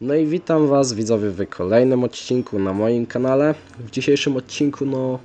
No i witam was widzowie w kolejnym odcinku na moim kanale. W dzisiejszym odcinku no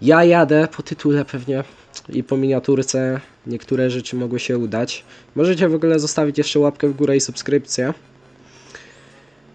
ja jadę po tytule pewnie i po miniaturce niektóre rzeczy mogły się udać. Możecie w ogóle zostawić jeszcze łapkę w górę i subskrypcję.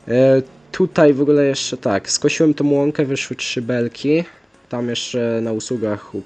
E, tutaj w ogóle jeszcze tak, skosiłem tą łąkę, wyszły trzy belki. Tam jeszcze na usługach u,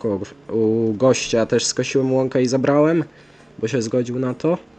u gościa też skosiłem łąkę i zabrałem, bo się zgodził na to.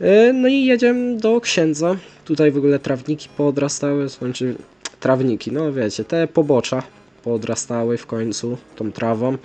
E, No i jedziemy do księdza. Tutaj w ogóle trawniki poodrastały, znaczy trawniki, no wiecie, te pobocza poodrastały w końcu tą trawą.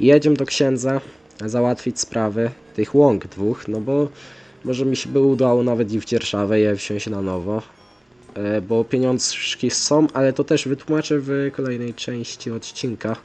I jedziemy do księdza załatwić sprawy tych łąk dwóch, no bo może mi się by udało nawet i w dzierżawę je wziąć na nowo. E, Bo pieniążki są, ale to też wytłumaczę w kolejnej części odcinka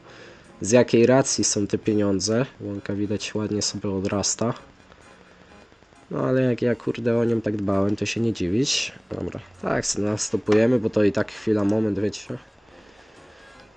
z jakiej racji są te pieniądze. Łąka widać ładnie sobie odrasta. No ale jak ja kurde o nią tak dbałem, to się nie dziwić. Dobra, tak, nastopujemy, bo to i tak chwila, moment, wiecie.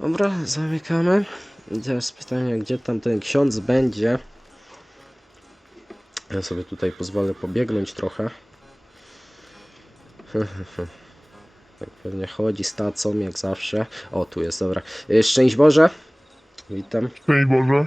Dobra, zamykamy. I teraz pytanie, gdzie tam ten ksiądz będzie? Ja sobie tutaj pozwolę pobiegnąć trochę. Tak pewnie chodzi z tacą, jak zawsze. O, tu jest, dobra. Y, Szczęść Boże. Witam. Szczęść Boże.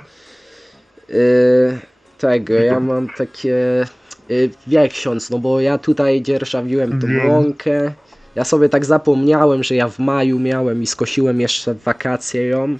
Yy, tego, ja mam takie. Yy, wie ksiądz, no bo ja tutaj dzierżawiłem tą Wiem. łąkę. Ja sobie tak zapomniałem, że ja w maju miałem i skosiłem jeszcze w wakacje ją.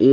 I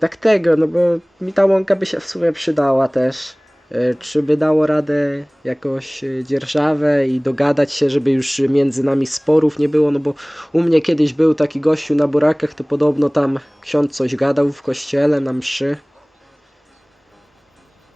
tak tego, no bo mi ta łąka by się w sumie przydała też. Yy, Czy by dało radę jakoś yy, dzierżawę i dogadać się, żeby już między nami sporów nie było, no bo u mnie kiedyś był taki gościu na burakach, to podobno tam ksiądz coś gadał w kościele na mszy.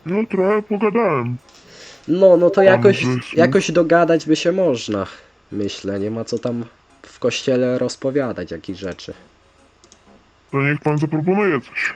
No trochę pogadałem. No, no to jakoś, jakoś dogadać by się można. Myślę, nie ma co tam w kościele rozpowiadać jakichś rzeczy. To niech pan zaproponuje coś.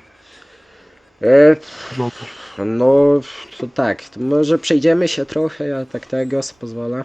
E, Za to. no, to tak, to może przejdziemy się trochę, ja tak tego sobie pozwolę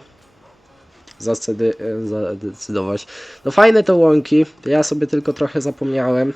zasedy, e, zadecydować. No fajne to łąki, ja sobie tylko trochę zapomniałem.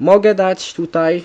Mogę dać tutaj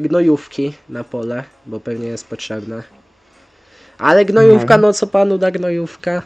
gnojówki na pole, bo pewnie jest potrzebne. Ale gnojówka, no co panu da gnojówka?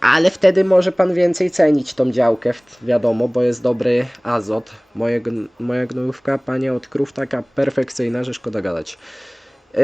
Ale wtedy może pan więcej cenić tą działkę, wiadomo, bo jest dobry azot. Moje, moja gnojówka, panie od krów, taka perfekcyjna, że szkoda gadać. Yy,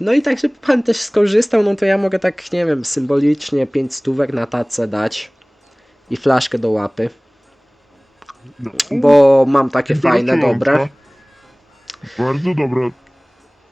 no i tak, żeby pan też skorzystał, no to ja mogę tak, nie wiem, symbolicznie 5 stówek na tacę dać i flaszkę do łapy, bo mam takie fajne, dobre. Bardzo dobre.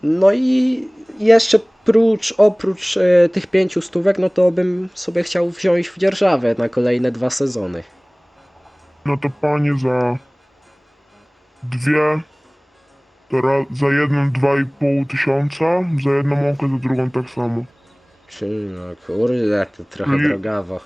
No i jeszcze prócz, oprócz e, tych pięciu stówek, no to bym sobie chciał wziąć w dzierżawę na kolejne dwa sezony. No to panie za dwie, to ra, za jedną dwa i pół tysiąca, za jedną mąkę, za drugą tak samo. Czy no kurde, to trochę Mm. drogawo.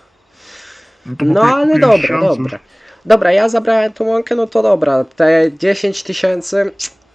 No, to po No pię- ale pięć dobra, tysięcy. dobra. Dobra, ja zabrałem tą łąkę, no to dobra. Te 10 tysięcy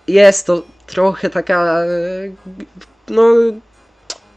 jest to trochę taka, e, no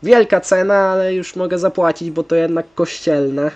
wielka cena, ale już mogę zapłacić, bo to jednak kościelne.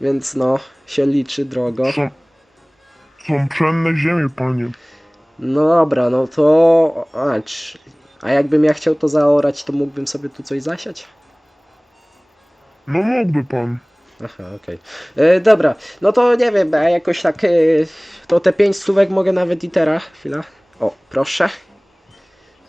Więc no, się liczy drogo. Są, są pszenne ziemie, panie. No dobra, no to... A, czy- a jakbym ja chciał to zaorać, to mógłbym sobie tu coś zasiać? No mógłby pan. Aha, okej. E, Dobra, no to nie wiem, a jakoś tak... E, to te 5 stówek mogę nawet i teraz. Chwila. O, proszę.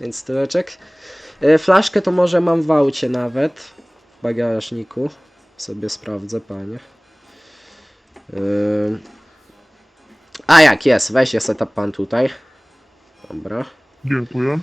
Więc stóweczek. E, flaszkę to może mam w aucie nawet. W bagażniku. Sobie sprawdzę, panie. E, a jak jest, weź je setup pan tutaj. Dobra. Dziękuję.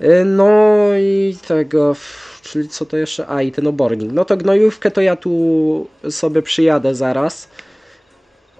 Y, No i tego, czyli co to jeszcze? A i ten obornik. No to gnojówkę to ja tu sobie przyjadę zaraz.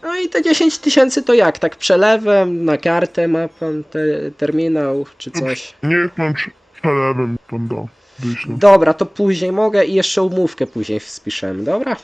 No i te 10 tysięcy to jak? Tak przelewem na kartę ma pan te, terminał czy coś? Niech pan prze- przelewem pan da. Wyślę. Dobra, to później mogę i jeszcze umówkę później spiszemy, dobra?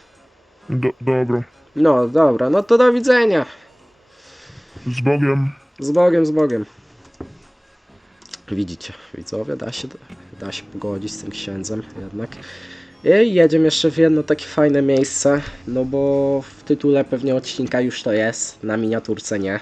Do, dobra. No dobra, no to do widzenia. Z Bogiem. Z Bogiem, z Bogiem. Widzicie, widzowie, da się, da się pogodzić z tym księdzem jednak. I jedziemy jeszcze w jedno takie fajne miejsce, no bo w tytule pewnie odcinka już to jest, na miniaturce nie,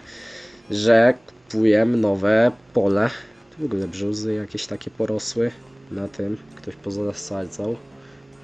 że kupujemy nowe pole. Tu w ogóle brzuzy jakieś takie porosły na tym, ktoś pozasadzał.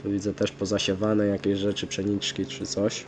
Tu widzę też pozasiewane jakieś rzeczy, pszeniczki czy coś.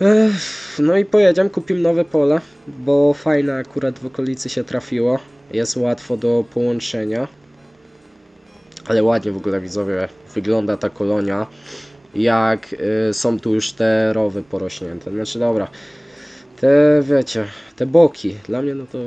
Ech, No i pojedziemy, kupimy nowe pole, bo fajne akurat w okolicy się trafiło. Jest łatwo do połączenia. Ale ładnie w ogóle widzowie wygląda ta kolonia. Jak y, są tu już te rowy porośnięte. Znaczy dobra. Te wiecie, te boki. Dla mnie no to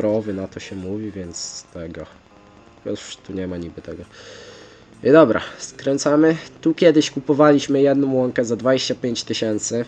rowy na to się mówi, więc tego. Już tu nie ma niby tego. I dobra, skręcamy. Tu kiedyś kupowaliśmy jedną łąkę za 25 tysięcy.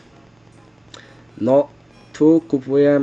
No, tu kupuję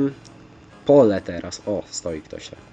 pole teraz. O, stoi ktoś tam.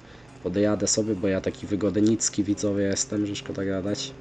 Podjadę sobie, bo ja taki wygodnicki widzowie jestem, że szkoda gadać.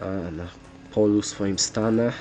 A, na polu swoim stanę.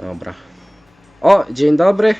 Dobra. O, dzień dobry.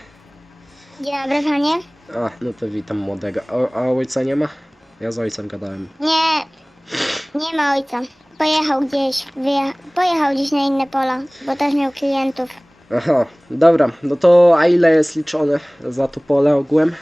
Dzień dobry panie. A, no to witam młodego. A, a ojca nie ma? Ja z ojcem gadałem. Nie, nie ma ojca. Pojechał gdzieś, pojechał gdzieś na inne pola, bo też miał klientów. Aha, dobra, no to a ile jest liczone za to pole ogółem?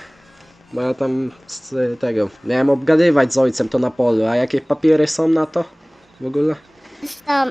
Bo ja tam z tego, miałem obgadywać z ojcem to na polu, a jakie papiery są na to w ogóle? Są,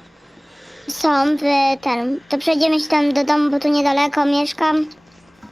są w ten, to przejdziemy się tam do domu, bo tu niedaleko mieszkam.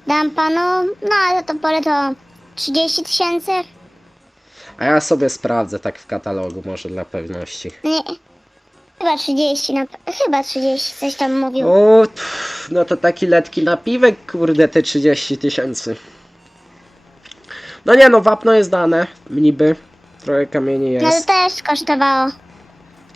Dam panu, no ale to pole to 30 tysięcy. A ja sobie sprawdzę tak w katalogu może dla pewności. Nie, chyba 30, na, chyba 30, coś tam mówił. O, pff, no to taki letki napiwek, kurde, te 30 tysięcy. No nie no, wapno jest dane, niby, trochę kamieni No to jest, też kosztowało.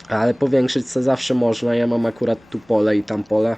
ale powiększyć co zawsze można, ja mam akurat tu pole i tam pole.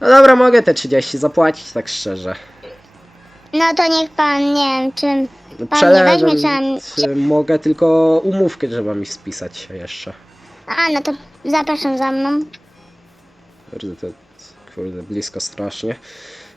No dobra, mogę te 30 zapłacić, tak szczerze. No to niech pan, nie wiem, czym No, pan nie weźmie, przelewem, czy... czy mogę tylko umówkę trzeba mi spisać jeszcze. A, no to zapraszam za mną. Kurde, to kurde, blisko strasznie.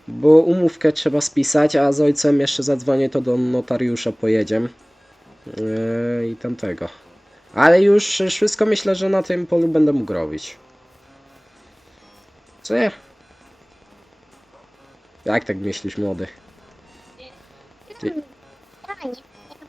Bo umówkę trzeba spisać, a z ojcem jeszcze zadzwonię, to do notariusza pojedziemy. Yy, I tamtego. Ale już wszystko myślę, że na tym polu będę mógł robić. Co nie? Jak tak myślisz, młody? Jak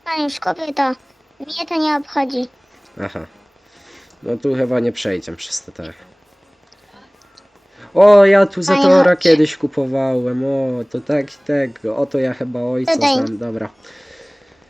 pan już kupił, to mnie to nie obchodzi. Aha. No tu chyba nie przejdziemy przez te te. O, ja tu chodź. kiedyś kupowałem. O, to tak tego. Oto ja chyba ojca Tutaj. znam. Dobra.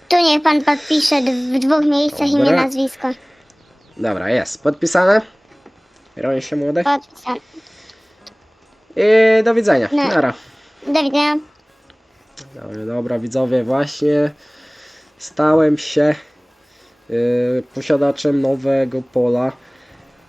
Tu niech pan podpisze d- w dwóch miejscach imię, Dobra. nazwisko. Dobra, jest. Podpisane. Roń się młody. Podpisane. I do widzenia. Nie. Nara. Do widzenia. Dobra, dobra, widzowie, właśnie stałem się yy, posiadaczem nowego pola.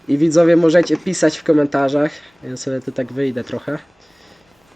I widzowie, możecie pisać w komentarzach. Ja sobie tu tak wyjdę trochę.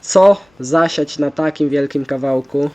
Co zasiać na takim wielkim kawałku?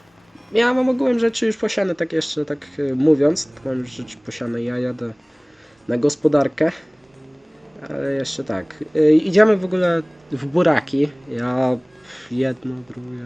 Ja mam ogółem rzeczy już posiane, tak jeszcze tak yy, mówiąc. Mam już rzeczy posiane, ja jadę na gospodarkę. Ale jeszcze tak. Yy, idziemy w ogóle w buraki. Ja jedno, drugie.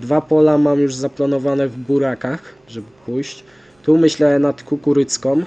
Dwa pola mam już zaplanowane w burakach, żeby pójść. Tu myślę nad kukurycką,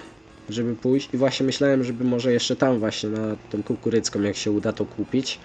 żeby pójść. I właśnie myślałem, żeby może jeszcze tam właśnie na tą kukurycką, jak się uda to kupić.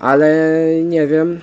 Ale nie wiem,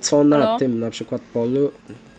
co na Halo? tym na przykład polu.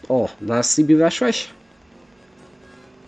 O, na CB weszłeś?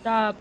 Tak.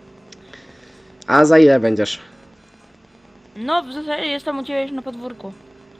A za ile będziesz? No, w zasadzie jestem u ciebie już na podwórku.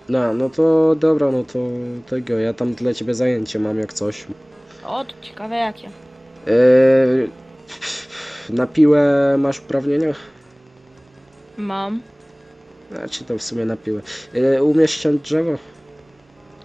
No, no to dobra, no to tego, ja tam dla ciebie zajęcie mam jak coś. O, to ciekawe jakie. Yy, na piłę masz uprawnienia? Mam. Znaczy to w sumie na piłę. Yy, umiesz ściąć drzewo?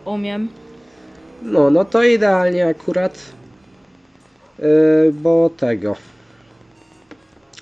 Umiem. No, no to idealnie akurat. Yy, bo tego.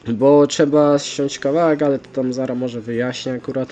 Bo trzeba ściąć kawałek, ale to tam zaraz może wyjaśnię akurat.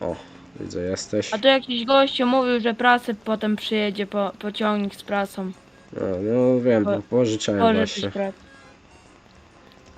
O, widzę jesteś. A tu jakiś gościu mówił, że prasy potem przyjedzie po, pociągnik z prasą. No, no wiem, bo Po- pożyczałem Pożyczyć właśnie. pracę.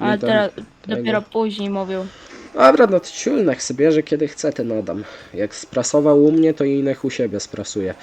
Ale teraz tego. dopiero później mówił. Dobra, no to ciul, niech sobie bierze kiedy chce, ten Adam. Jak sprasował u mnie, to i niech u siebie sprasuje.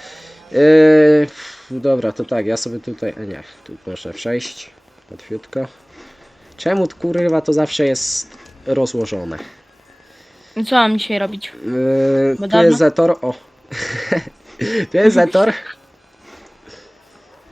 Yy, dobra, to tak, ja sobie tutaj... A nie, tu proszę przejść. Łatwiutko. Czemu kurwa to zawsze jest rozłożone? I co mam dzisiaj robić? Yy, tu Madonna? jest Zetor, o. tu jest Zetor,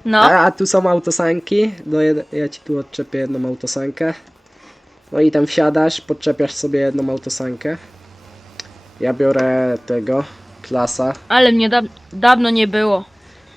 No, a, a tu są autosanki. No, jed- ja ci tu odczepię jedną autosankę. No i tam wsiadasz, podczepiasz sobie jedną autosankę. Ja biorę tego, klasa. Ale mnie da dawno nie było.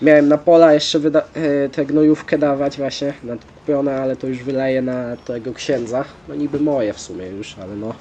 Miałem na pola jeszcze wyda- e, tę gnojówkę dawać właśnie, nadkupione, ale to już wyleję na tego księdza. No niby moje w sumie już, ale no.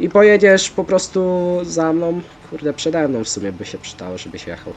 I pojedziesz po prostu za mną, kurde przede mną w sumie by się przydało, żebyś jechał.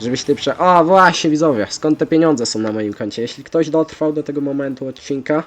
Żebyś ty prze... A właśnie widzowie, skąd te pieniądze są na moim koncie? Jeśli ktoś dotrwał do tego momentu odcinka,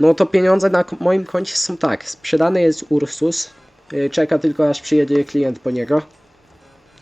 no to pieniądze na moim koncie są tak. Sprzedany jest Ursus, yy, czeka tylko aż przyjedzie klient po niego.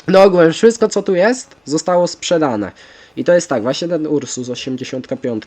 No ogółem wszystko co tu jest zostało sprzedane. I to jest tak, właśnie ten Ursus 85.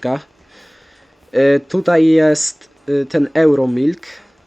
Yy, tutaj jest yy, ten Euromilk,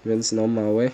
więc no mały.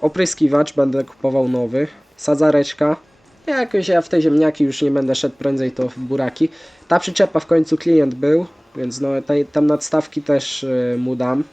Opryskiwacz będę kupował nowy. Sadzareczka. Jakoś ja w te ziemniaki już nie będę szedł prędzej to w buraki. Ta przyczepa w końcu klient był, więc no taj, tam nadstawki też yy, mu dam.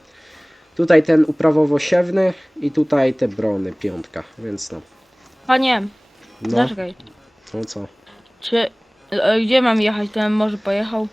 Tutaj ten uprawowo-siewny i tutaj te brony, piątka, więc no. Panie, No, zaczekaj. no co? Czy... e, Gdzie mam jechać? Bym może pojechał?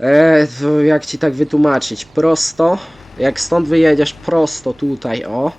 Eee, to jak ci tak wytłumaczyć? Prosto, jak stąd wyjedziesz prosto tutaj, o.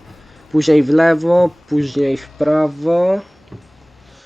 Później w lewo, później w prawo.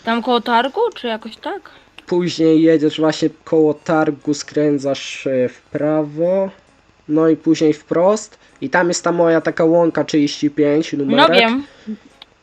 Tam koło targu, czy jakoś tak? Później jedziesz właśnie koło targu, skręcasz e, w prawo. No i później wprost. I tam jest ta moja taka łąka 35 numerek. No wiem.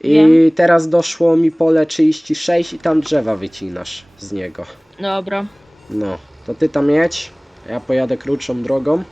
I wiem. teraz doszło mi pole 36 i tam drzewa wycinasz z niego. Dobra. No, to ty tam jedź, ja pojadę krótszą drogą.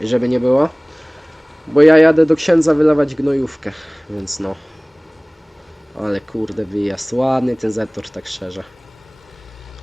Żeby nie było. Bo ja jadę do księdza wylewać gnojówkę, więc no. Ale kurde wyjazd, ładny ten Zetor tak szczerze.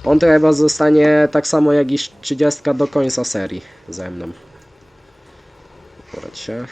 On to chyba zostanie tak samo jak i 30 do końca serii ze mną. Porać się.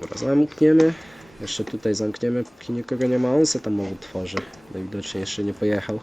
Dobra, zamkniemy. Jeszcze tutaj zamkniemy, póki nikogo nie ma. On se tam mało tworzy. Najwidoczniej jeszcze nie pojechał.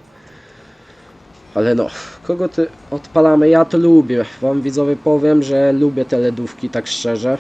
Ale no, kogo ty odpalamy? Ja to lubię. Wam widzowie powiem, że lubię te ledówki, tak szczerze.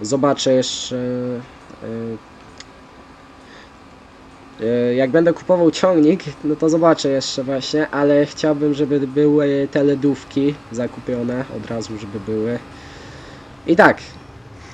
Zobaczę jeszcze. e, Jak będę kupował ciągnik, no to zobaczę jeszcze właśnie, ale chciałbym, żeby były te ledówki zakupione od razu, żeby były. I tak,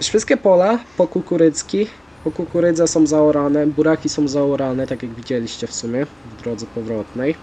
wszystkie pola po kukurycki, po kukurydze są zaorane, buraki są zaorane, tak jak widzieliście w sumie w drodze powrotnej.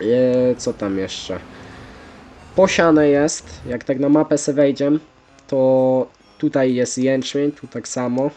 Eee, co tam jeszcze? Posiane jest, jak tak na mapę se wejdziemy, to tutaj jest jęczmień, tu tak samo.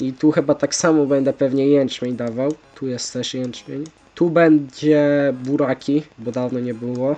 I tu chyba tak samo będę pewnie jęczmień dawał. Tu jest też jęczmień. Tu będzie buraki, bo dawno nie było.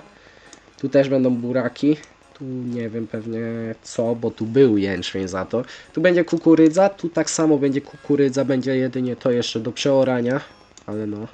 Tu też będą buraki. Tu nie wiem pewnie co, bo tu był jęczmień za to. Tu będzie kukurydza, tu tak samo będzie kukurydza, będzie jedynie to jeszcze do przeorania, ale no.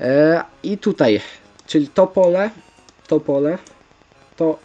E, I tutaj, czyli to pole, to pole, to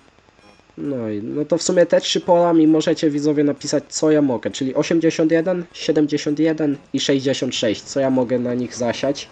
no i no to w sumie te trzy pola mi możecie widzowie napisać co ja mogę, czyli 81, 71 i 66, co ja mogę na nich zasiać.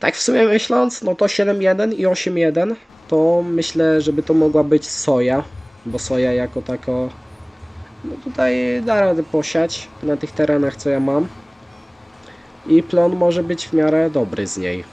Tak w sumie myśląc, no to 7.1 i 8.1 to myślę, żeby to mogła być soja, bo soja jako tako no tutaj da radę posiać na tych terenach co ja mam i plon może być w miarę dobry z niej.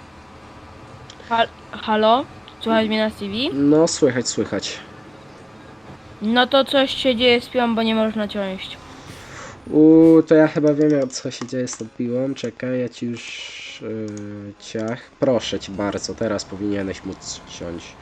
Hal Halo? Słuchaj mnie na TV? No słychać, słychać. No to coś się dzieje z piłą, bo nie można ciąć. Uuu, to ja chyba wiem co się dzieje z tą piłą. Czekaj, ja ci już yy, ciach. Proszę cię bardzo, teraz powinieneś móc siąść.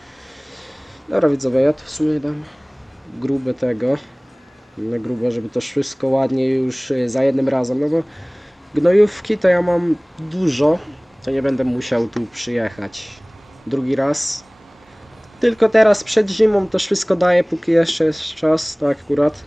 Dobra widzowie, ja tu w sumie dam grube tego. Na grube, żeby to wszystko ładnie już yy, za jednym razem. No bo gnojówki to ja mam dużo, to nie będę musiał tu przyjechać drugi raz. Tylko teraz przed zimą to wszystko daję, póki jeszcze jest czas, to akurat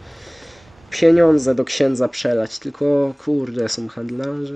pieniądze do księdza przelać, tylko kurde, są handlarze,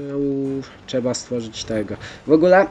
trzeba stworzyć tego. W ogóle,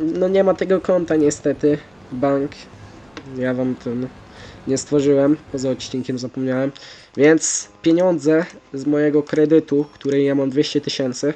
no nie ma tego konta niestety, bank, ja wam ten nie stworzyłem, poza odcinkiem zapomniałem, więc pieniądze z mojego kredytu, który ja mam 200 tysięcy,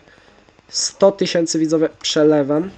100 tysięcy widzowie przelewam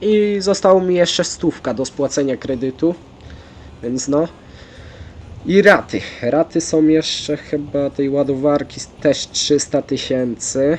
i zostało mi jeszcze stówka do spłacenia kredytu, więc no, i raty. Raty są jeszcze chyba tej ładowarki też 300 tysięcy.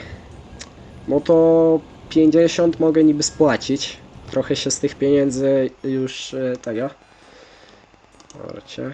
No to 50 mogę niby spłacić. Trochę się z tych pieniędzy już e, tego. Orcie.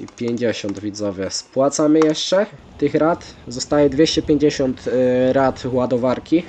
I 50 widzowie. Spłacamy jeszcze tych rat. Zostaje 250 y, rat ładowarki.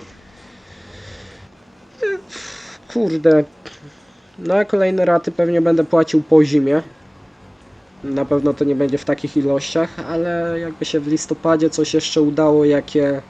Y, Kurde. Na kolejne raty pewnie będę płacił po zimie. Na pewno to nie będzie w takich ilościach, ale jakby się w listopadzie coś jeszcze udało, jakie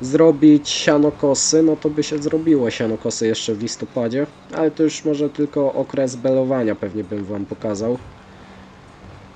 zrobić sianokosy, no to by się zrobiło sianokosy jeszcze w listopadzie, ale to już może tylko okres belowania pewnie bym wam pokazał,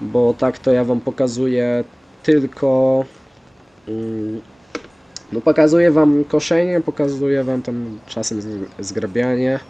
bo tak to ja wam pokazuję tylko mm, no pokazuję wam koszenie, pokazuję wam tam czasem zgrabianie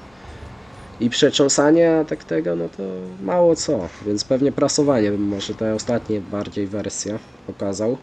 i przecząsanie, a tak tego no to mało co, więc pewnie prasowanie bym może te ostatnie bardziej wersje pokazał.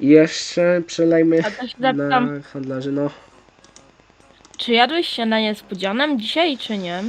I jeszcze przelejmy A też zapytam, na handlarzy, no czy jadłeś śniadanie z pudzianem dzisiaj, czy nie?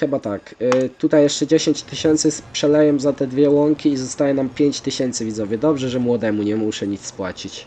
chyba tak. Y, tutaj jeszcze 10 tysięcy z przelejem za te dwie łąki i zostaje nam 5 tysięcy widzowie. Dobrze, że młodemu nie muszę nic spłacić.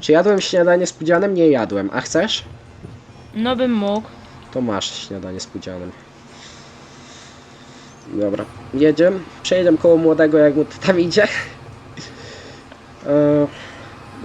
Czy jadłem śniadanie z pudzianem? Nie jadłem. A chcesz? No bym mógł. To masz śniadanie z pudzianem. Dobra, jedziemy. Przejedziemy koło młodego, jak mu to tam idzie. E,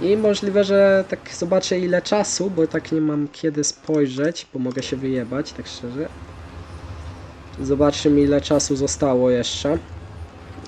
I możliwe, że tak zobaczę ile czasu, bo tak nie mam kiedy spojrzeć, bo mogę się wyjebać, tak szczerze. Zobaczymy ile czasu zostało jeszcze.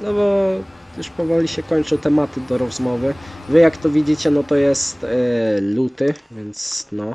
No bo już powoli się kończą tematy do rozmowy. Wy jak to widzicie, no to jest e, luty, więc no.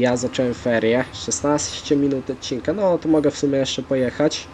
Ja zacząłem ferie, 16 minut odcinka, no to mogę w sumie jeszcze pojechać.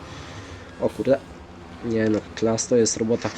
O kurde. Nie no, klas to jest robota.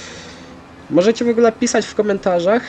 Możecie w ogóle pisać w komentarzach,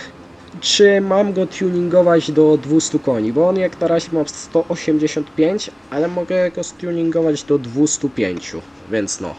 czy mam go tuningować do 200 koni, bo on jak na razie ma 185, ale mogę go stuningować do 205, więc no.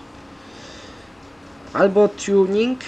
Albo tuning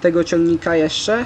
tego ciągnika jeszcze,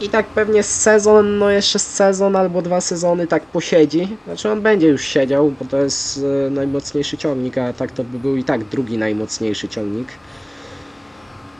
i tak pewnie sezon, no jeszcze sezon albo dwa sezony tak posiedzi. Znaczy on będzie już siedział, bo to jest e, najmocniejszy ciągnik, a tak to by był i tak drugi najmocniejszy ciągnik.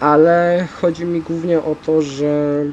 Ale chodzi mi głównie o to, że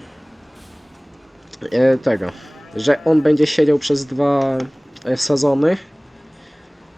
e, tego, że on będzie siedział przez dwa e, sezony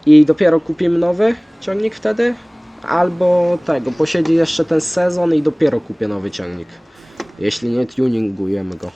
i dopiero kupimy nowy ciągnik wtedy, albo tego, posiedzi jeszcze ten sezon i dopiero kupię nowy ciągnik jeśli nie tuningujemy go.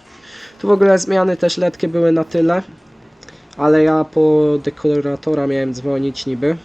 Tu w ogóle zmiany też letkie były na tyle, ale ja po dekoratora miałem dzwonić niby.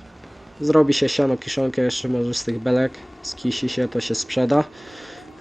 Zrobi się siano kiszonkę jeszcze może z tych belek, skisi się, to się sprzeda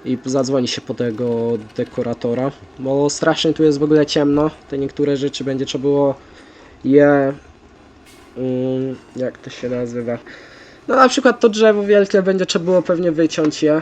i zadzwoni się po tego dekoratora, bo strasznie tu jest w ogóle ciemno, te niektóre rzeczy będzie trzeba było je mm, jak to się nazywa no na przykład to drzewo wielkie będzie trzeba było pewnie wyciąć je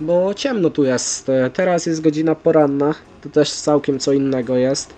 bo ciemno tu jest. E, Teraz jest godzina poranna, to też całkiem co innego jest.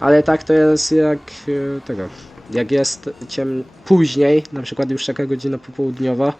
Ale tak to jest jak e, tego. Jak jest ciem później, na przykład już taka godzina popołudniowa,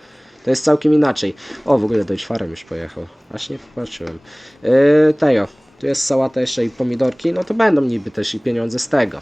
to jest całkiem inaczej. O, w ogóle Deutsche Farem już pojechał. Aż nie popatrzyłem. Yy, tego. Tu jest sałata jeszcze i pomidorki, no to będą niby też i pieniądze z tego.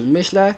Myślę,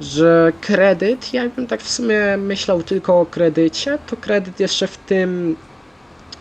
że kredyt, jakbym tak w sumie myślał tylko o kredycie, to kredyt jeszcze w tym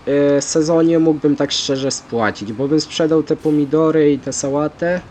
e, sezonie mógłbym tak szczerze spłacić, bo bym sprzedał te pomidory i te sałatę,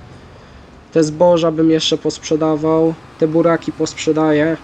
te zboża bym jeszcze posprzedawał, te buraki posprzedaję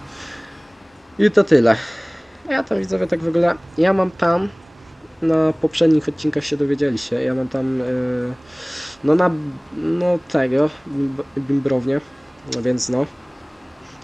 i to tyle. Ja tam widzowie tak w ogóle, ja mam tam, na poprzednich odcinkach się dowiedzieliście, ja mam tam, e, no na, no tego, bim- bimbrownię, no więc no.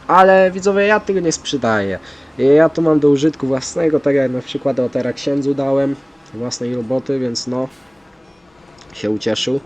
Ale widzowie, ja tego nie sprzedaję. Ja to mam do użytku własnego, tak jak na przykład o teraz księdzu dałem własnej roboty, więc no się ucieszył.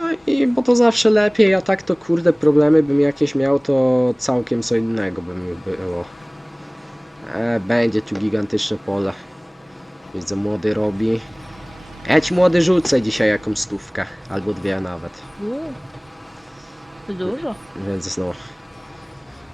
No i bo to zawsze lepiej, a tak to kurde problemy bym jakieś miał, to całkiem co innego by mi było. E, będzie tu gigantyczne pole. Widzę młody robi. Ja ci młody rzucę dzisiaj jakąś stówkę, albo dwie nawet. Dużo. Więc no.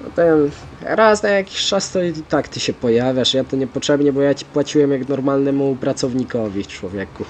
No ten raz na jakiś czas to i tak ty się pojawiasz. Ja to niepotrzebnie, bo ja ci płaciłem jak normalnemu pracownikowi, człowieku.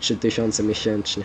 3000 miesięcznie.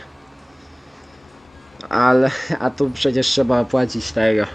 Ale, a tu przecież trzeba płacić tego.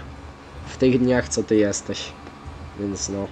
W tych dniach, co ty jesteś. Więc no.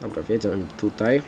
Dobra, wiedziałem tutaj.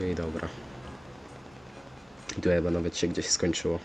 No i dobra. I tu chyba nawet się gdzieś skończyło.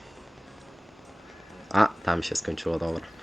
A, tam się skończyło, dobra.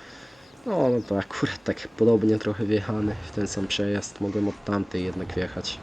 No, no to akurat tak podobnie trochę wjechany w ten sam przejazd. Mogłem od tamtej jednak wjechać.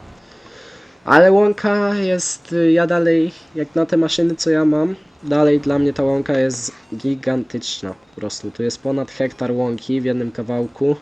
Ale łąka jest, y, ja dalej, jak na te maszyny co ja mam, dalej dla mnie ta łąka jest gigantyczna po prostu. Tu jest ponad hektar łąki w jednym kawałku.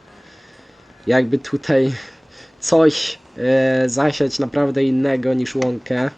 Jakby tutaj coś e, zasiać naprawdę innego niż łąkę.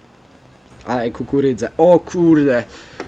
Ale kukurydzę. O kurde!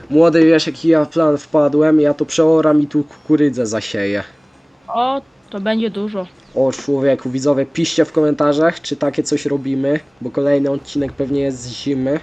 Młody wiesz jaki ja plan wpadłem, ja to przeoram i tu kukurydzę zasieję. O, to będzie dużo. O człowieku, widzowie, piszcie w komentarzach, czy takie coś robimy, bo kolejny odcinek pewnie jest z zimy.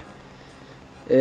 Yy,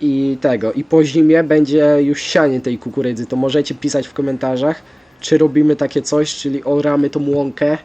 I tego, i po zimie będzie już sianie tej kukurydzy, to możecie pisać w komentarzach, czy robimy takie coś, czyli oramy tą łąkę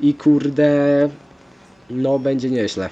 i kurde, no będzie nieźle.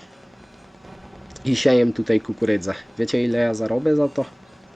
I siejem tutaj kukurydzę. Wiecie ile ja zarobię za to?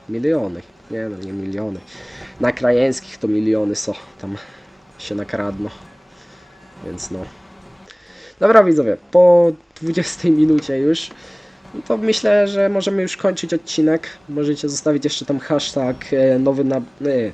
Miliony. Nie no, nie miliony. Na krajeńskich to miliony są tam się nakradną. Więc no. Dobra widzowie, po 20 minucie już, no to myślę, że możemy już kończyć odcinek. Możecie zostawić jeszcze tam hashtag e, nowy na... Nie,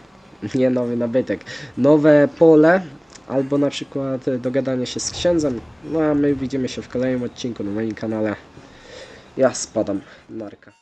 nie nowy nabytek. Nowe pole. Albo na przykład dogadanie się z księdzem. No a my widzimy się w kolejnym odcinku na moim kanale. Ja spadam. Narka.